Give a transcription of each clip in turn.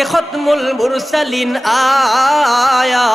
কে খতমুল মুরসালিন আয়া।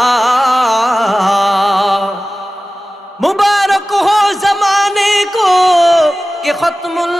মুবারক হো জমানে কো, কে খতমুল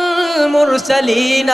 মুরসালিন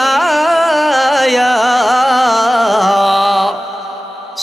আয়া।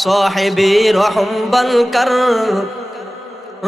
সাহেবে রহম বন কর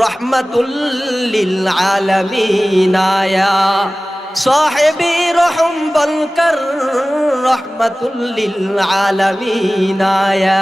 রহমতুল্লিল আলমিন আয়া। সাহেবে রহম বন কর रहमतुल्लिल आलमीन आया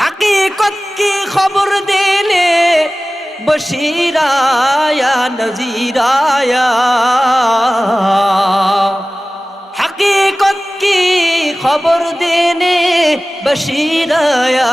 हकीकत की खबर देने बशीराया नजीराया हकीकत की खबर देने बशीराया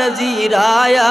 नजीराया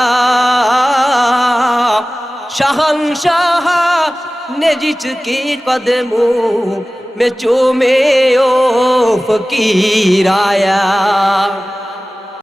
शहंशाह ने जिसके कदमों میں چومے او فقیر آیا۔